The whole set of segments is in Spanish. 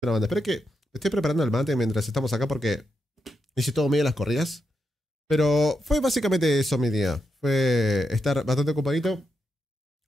Espero que estoy preparando el mate mientras estamos acá porque hice todo medio las corridas. Pero fue básicamente eso mi día. Fue estar bastante ocupadito.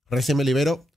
Recién me libero.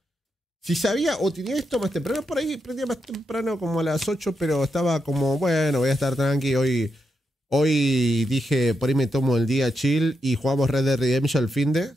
Si sabía o tenía esto más temprano, por ahí prendía más temprano como a las 8, pero estaba como, bueno, voy a estar tranqui. Hoy, hoy dije, por ahí me tomo el día chill y jugamos Red Dead Redemption al fin de.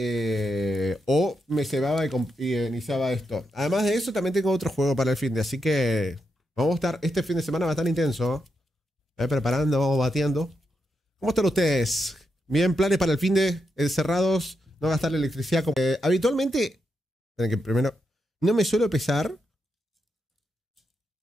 Eh, o me cebaba y, y, iniciaba esto. Además de eso, también tengo otro juego para el fin de. Así que vamos a estar, este fin de semana va a estar intenso. Voy preparando, vamos batiendo. ¿Cómo están ustedes? Bien, planes para el fin de encerrados, no gastar la electricidad. Como... Eh, habitualmente que primero, no me suelo pesar,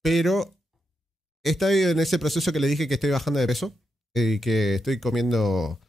pero estoy en ese proceso que le dije que estoy bajando de peso y que estoy comiendo...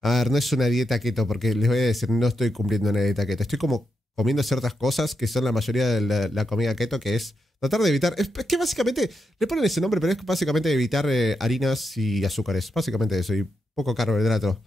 A ver, no es una dieta keto, porque les voy a decir, no estoy cumpliendo una dieta keto. Estoy como comiendo ciertas cosas que son la mayoría de la, comida keto, que es tratar de evitar. Es, que básicamente, le ponen ese nombre, pero es básicamente evitar eh, harinas y azúcares. Básicamente eso, y poco carbohidrato.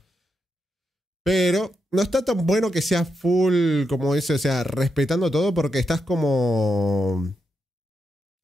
Pero no está tan bueno que sea full, como dice, o sea, respetando todo, porque estás como.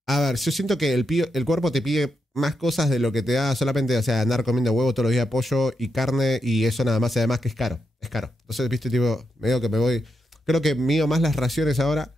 A ver, yo siento que el, el cuerpo te pide más cosas de lo que te da solamente, o sea, andar comiendo huevo todos los días, pollo y carne, y eso nada más, además que es caro, es caro. Entonces, viste, tipo, medio que me voy. Creo que mío más las raciones ahora.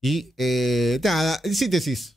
Y, eh, nada, en síntesis,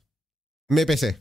me pesé.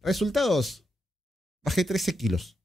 Resultados, bajé 13 kilos.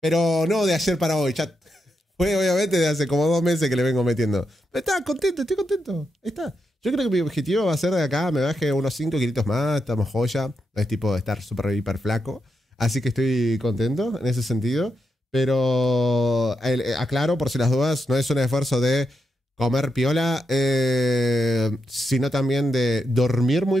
Pero no de ayer para hoy, chat. Fue obviamente de hace como dos meses que le vengo metiendo. Pero está contento, estoy contento. Ahí está. Yo creo que mi objetivo va a ser de acá, me baje unos 5 kilitos más, estamos joya. Es tipo de estar súper hiper flaco. Así que estoy contento en ese sentido. Pero eh, aclaro, por si las dudas, no es un esfuerzo de comer piola, eh, sino también de dormir muy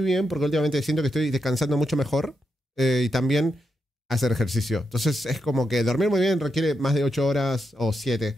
bien, porque últimamente siento que estoy descansando mucho mejor. Eh, y también hacer ejercicio. Entonces es como que dormir muy bien requiere más de 8 horas o 7.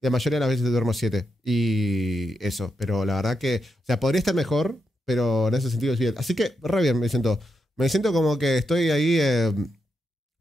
La mayoría de las veces duermo 7. Y eso. Pero la verdad que, o sea, podría estar mejor, pero en ese sentido es bien. Así que, re bien, me siento. Me siento como que estoy ahí eh,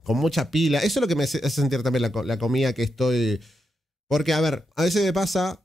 con mucha pila. Eso es lo que me hace sentir también la, la comida que estoy. Porque, a ver, a veces me pasa.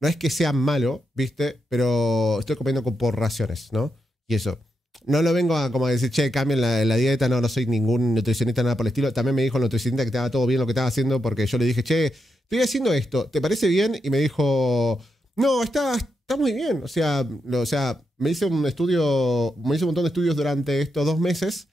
No es que sea malo, ¿viste? Pero estoy comiendo por raciones, ¿no? Y eso. No lo vengo a como decir, che, cambien la, la, dieta, no, no soy ningún nutricionista, nada por el estilo. También me dijo el nutricionista que estaba todo bien lo que estaba haciendo porque yo le dije, che, estoy haciendo esto, ¿te parece bien? Y me dijo, no, está, está muy bien. O sea, o sea, me hice un estudio, me hice un montón de estudios durante estos dos meses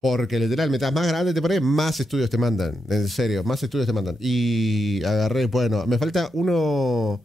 porque literal, mientras más grande te pones, más estudios te mandan. En serio, más estudios te mandan. Y agarré, bueno, me falta uno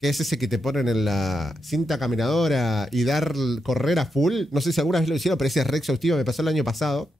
que es ese que te ponen en la cinta caminadora y dar correr a full. No sé si alguna vez lo hicieron, pero ese es re exhaustivo. Me pasó el año pasado.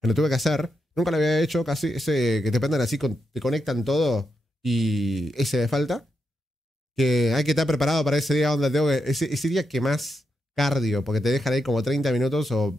Que lo tuve que hacer. Nunca lo había hecho, casi. Ese que te prenden así, te conectan todo y ese de falta. Que hay que estar preparado para ese día donde tengo que. Ese, ese día que más cardio, porque te dejan ahí como 30 minutos o.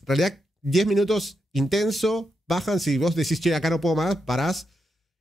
En realidad, 10 minutos intenso, bajan. Si vos decís, che, acá no puedo más, parás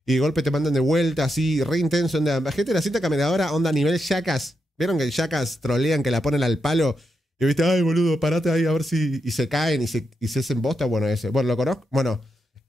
y de golpe te mandan de vuelta así, re intenso. La gente de la cinta caminadora, onda a nivel yacas. ¿Vieron que yacas trolean que la ponen al palo? Y viste, ay, boludo, parate ahí a ver si. Y se caen y se, y se hacen bosta. Bueno, ese. Bueno, lo conozco. Bueno,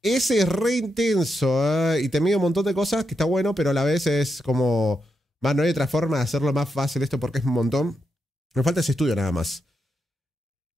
ese es re intenso. ¿eh? Y te mide un montón de cosas que está bueno, pero a la vez es como. Más, no hay otra forma de hacerlo más fácil esto porque es un montón. Me falta ese estudio nada más.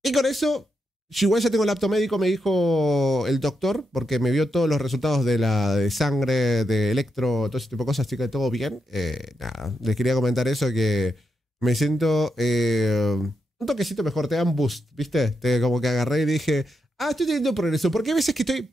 Y con eso igual ya tengo el apto médico, me dijo el doctor, porque me vio todos los resultados de la de sangre, de electro, todo ese tipo de cosas, así que todo bien. Eh, nada, les quería comentar eso, que me siento eh, un toquecito mejor, te dan boost, ¿viste? Te, como que agarré y dije, ah, estoy teniendo progreso, porque hay veces que estoy...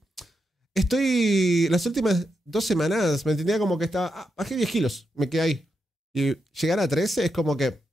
Estoy, las últimas dos semanas me entendía como que estaba, ah, bajé 10 kilos, me quedé ahí. Y llegar a 13 es como que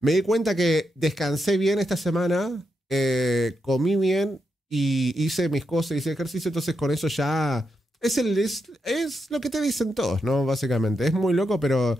me di cuenta que descansé bien esta semana, eh, comí bien y hice mis cosas, hice ejercicio, entonces con eso ya es, lo que te dicen todos, ¿no? Básicamente. Es muy loco, pero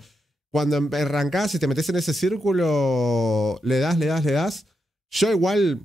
cuando arrancás y te metes en ese círculo, le das, le das, le das. Yo igual,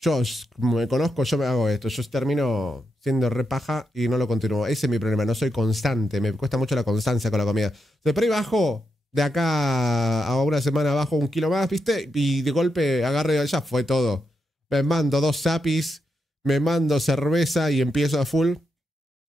yo me conozco, yo me hago esto. Yo termino siendo repaja y no lo continúo. Ese es mi problema, no soy constante. Me cuesta mucho la constancia con la comida. De por ahí bajo de acá a una semana bajo un kilo más, ¿viste? Y de golpe agarre, ya fue todo. Me mando dos zapis, me mando cerveza y empiezo a full.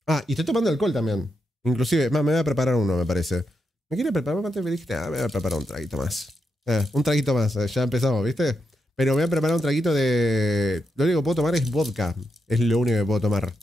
Ah, y estoy tomando alcohol también. Inclusive, más, me voy a preparar uno, me parece. Me quiere preparar y me dijiste, ah, me voy a preparar un traguito más. Eh, un traguito más, eh, ya empezamos, ¿viste? Pero me voy a preparar un traguito de. Lo único que puedo tomar es vodka. Es lo único que puedo tomar.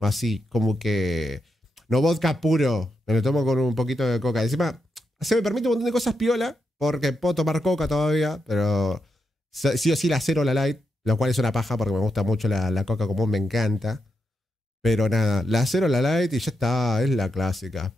Así, como que. No vodka puro. Me lo tomo con un poquito de coca. Encima, se me permite un montón de cosas piola. Porque puedo tomar coca todavía. Pero sí o sí la cero la light. Lo cual es una paja porque me gusta mucho la, coca común. Me encanta. Pero nada, la cero la light y ya está. Es la clásica.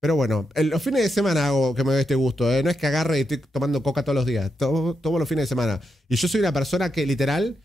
Pero bueno, los fines de semana hago que me dé este gusto. ¿eh? No es que agarre y estoy tomando coca todos los días. Todos los fines de semana. Y yo soy una persona que literal,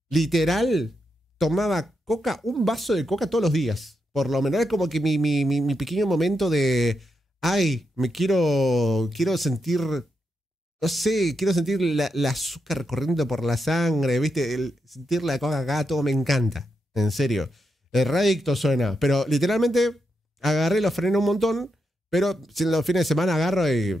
literal, tomaba coca, un vaso de coca todos los días. Por lo menos es como que mi, mi, pequeño momento de, ay, me quiero, quiero sentir, no sé, quiero sentir la, azúcar corriendo por la sangre, ¿viste? Sentir la coca acá, todo me encanta. En serio. El radicto suena. Pero literalmente agarré, lo frené un montón, pero si los fines de semana agarro y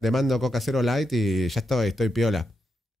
le mando Coca Cero Light y ya estoy, estoy piola.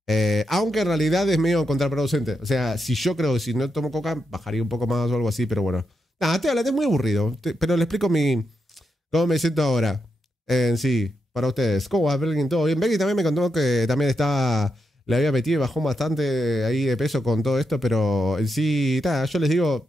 Eh, aunque en realidad es medio contraproducente. O sea, si yo creo que si no tomo coca, bajaría un poco más o algo así, pero bueno. Nada, te es muy aburrido. pero le explico mi. Cómo me siento ahora. En sí, para ustedes. ¿Cómo va, Berlin? ¿Todo bien? Becky también me contó que también estaba. Le había metido y bajó bastante ahí de peso con todo esto, pero en sí, ta, yo les digo,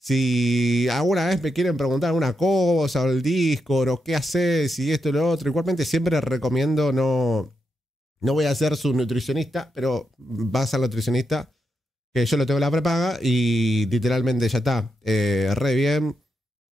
si alguna vez me quieren preguntar alguna cosa o el disco o qué haces y esto y lo otro, igualmente siempre recomiendo no, no voy a ser su nutricionista, pero vas al nutricionista, que yo lo tengo la prepaga y literalmente ya está, eh, re bien,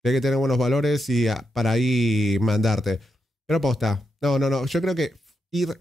hay que tener buenos valores y ah, para ahí mandarte. Pero posta, no, no, no, yo creo que ir...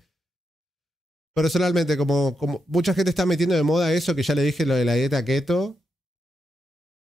Personalmente, como, como mucha gente está metiendo de moda eso, que ya le dije lo de la dieta keto,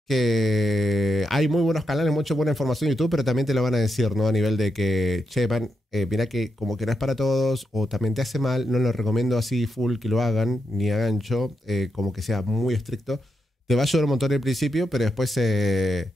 que hay muy buenos canales, mucha buena información en YouTube, pero también te lo van a decir, ¿no? A nivel de que, che, man, eh, mira que como que no es para todos, o también te hace mal, no lo recomiendo así full que lo hagan, ni a gancho, eh, como que sea muy estricto. Te va a ayudar un montón al principio, pero después eh,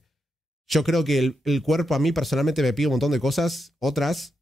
yo creo que el, cuerpo a mí personalmente me pide un montón de cosas, otras.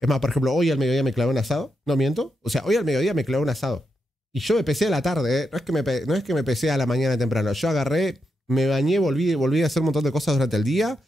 Es más, por ejemplo, hoy al mediodía me clavé un asado, no miento. O sea, hoy al mediodía me clavé un asado. Y yo me pesé a la tarde, no, es que me, no es que me pesé a la mañana temprano, yo agarré me bañé, volví, volví a hacer un montón de cosas durante el día.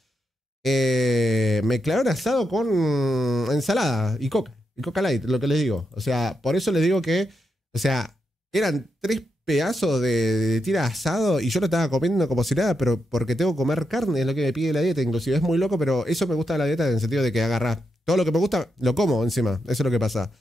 Eh, me clavé un asado con ensalada y coca. Y coca light, lo que les digo. O sea, por eso les digo que, o sea, eran tres pedazos de, tira asado y yo lo estaba comiendo como si nada, pero porque tengo que comer carne, es lo que me pide la dieta. Inclusive es muy loco, pero eso me gusta la dieta en el sentido de que agarra todo lo que me gusta, lo como encima. Eso es lo que pasa.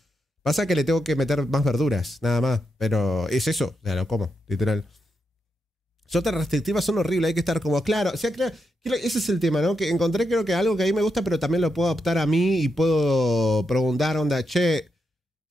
Pasa que le tengo que meter más verduras, nada más. Pero es eso, o sea, lo como, literal otras restrictivas son horribles, hay que estar como, claro, o sea, ese es el tema, ¿no? Que encontré creo que algo que a mí me gusta, pero también lo puedo adaptar a mí y puedo preguntar, onda, che,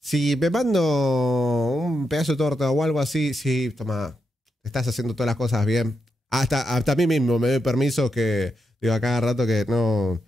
si me mando un pedazo de torta o algo así, sí, toma, estás haciendo todas las cosas bien. Hasta, hasta a mí mismo me doy permiso que, digo, a cada rato que no,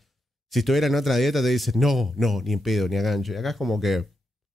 si estuviera en otra dieta te dices, no, no, ni en ni a gancho. Y acá es como que,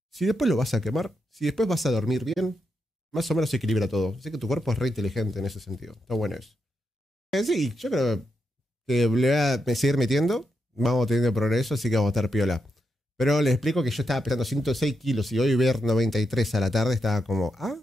si después lo vas a quemar, si después vas a dormir bien, más o menos se equilibra todo. Así que tu cuerpo es re inteligente en ese sentido. Está bueno eso. Eh, sí, yo creo que le voy a seguir metiendo. Vamos teniendo progreso, así que vamos a estar piola. Pero les explico que yo estaba pesando 106 kilos y hoy ver 93 a la tarde estaba como, ah,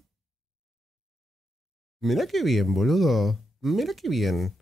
mira qué bien, boludo. Mira qué bien.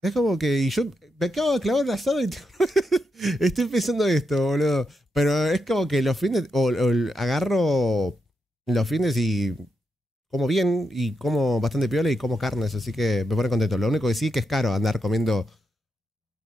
Es como que, y yo me acabo de clavar el asado y estoy pensando esto, boludo. Pero es como que los fines, o agarro los fines y como bien y como bastante piola y como carnes, así que me pone contento. Lo único que sí que es caro andar comiendo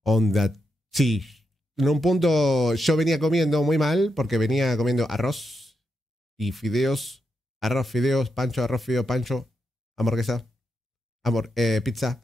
onda. Sí, en un punto yo venía comiendo muy mal porque venía comiendo arroz y fideos, arroz, fideos, pancho, arroz, fideo, pancho, hamburguesa, amor, eh, pizza,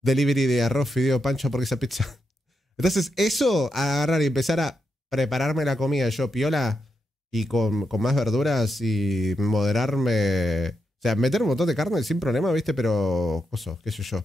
delivery de arroz, fideo, pancho, hamburguesa, pizza. Entonces, eso, agarrar y empezar a prepararme la comida yo piola y con, con más verduras y moderarme o sea, meter un montón de carne sin problema, ¿viste? Pero, qué sé yo.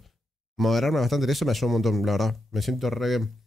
Moderarme bastante en eso me ayuda un montón, la verdad. Me siento re bien.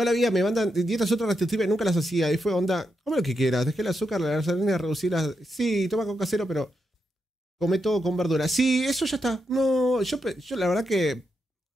Toda la vida me mandan dietas otras restrictivas nunca las hacía. Y fue onda, come lo que quieras, dejé el azúcar, la gasolina, reducirlas. Sí, toma con casero, pero come todo con verdura. Sí, eso ya está. No, yo, yo la verdad que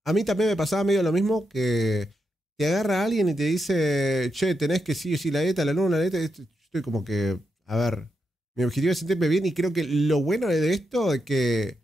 a mí también me pasaba medio lo mismo que te agarra alguien y te dice, che, tenés que sí o sí la dieta, la luna, la dieta. Estoy como que, a ver, mi objetivo es sentirme bien y creo que lo bueno de esto es que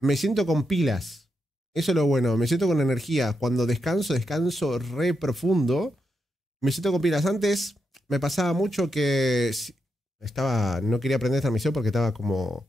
me siento con pilas. Eso es lo bueno. Me siento con energía. Cuando descanso, descanso re profundo. Me siento con pilas. Antes me pasaba mucho que estaba, no quería aprender transmisión porque estaba como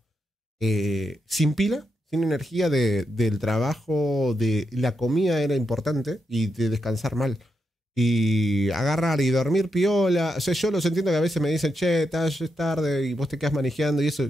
eh, sin pila, sin energía del trabajo, de la comida era importante y de descansar mal. Y agarrar y dormir piola. O sea, yo los entiendo que a veces me dicen, che, es tarde y vos te quedas manejando y eso.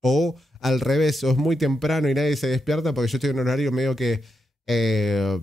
O al revés, o es muy temprano y nadie se despierta porque yo estoy en un horario medio que. Eh,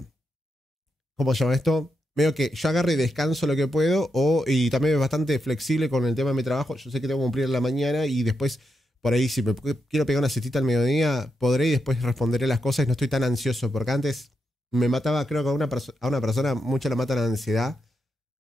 ¿Cómo se llama esto? Medio que yo agarro y descanso lo que puedo. O, y también es bastante flexible con el tema de mi trabajo. Yo sé que tengo que cumplir en la mañana y después, por ahí, si me quiero pegar una cestita al mediodía, podré y después responderé las cosas no estoy tan ansioso. Porque antes me mataba, creo que a una, a una persona, mucho la mata la ansiedad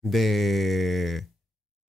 de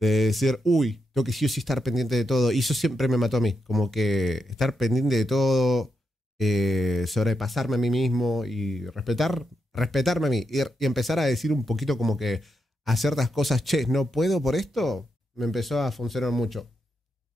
de decir, uy, tengo que sí o sí estar pendiente de todo. Y eso siempre me mató a mí, como que estar pendiente de todo, eh, sobrepasarme a mí mismo y respetar, respetarme a mí. Y, empezar a decir un poquito como que a ciertas cosas, che, no puedo por esto, me empezó a funcionar mucho.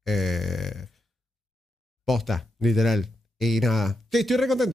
Eh, posta, literal. Y nada, sí, estoy re contento.